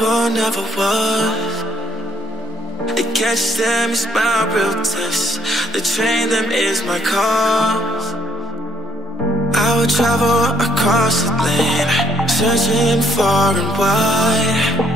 one never was. To catch them is my real test. To train them is my cause. I would travel across the land, searching far and wide.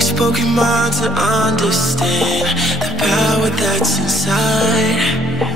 Spoken mind to understand the power that's inside.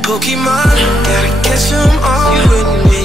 Pokemon, gotta catch them all, and me.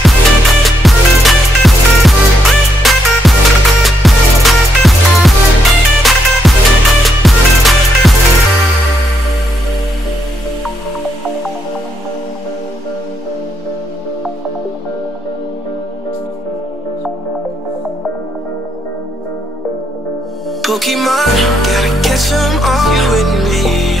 Pokemon, gotta catch 'em all, and me.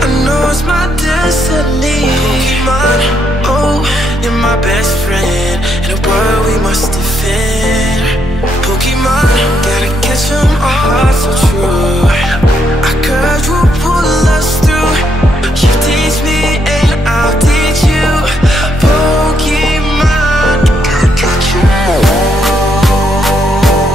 I know it's my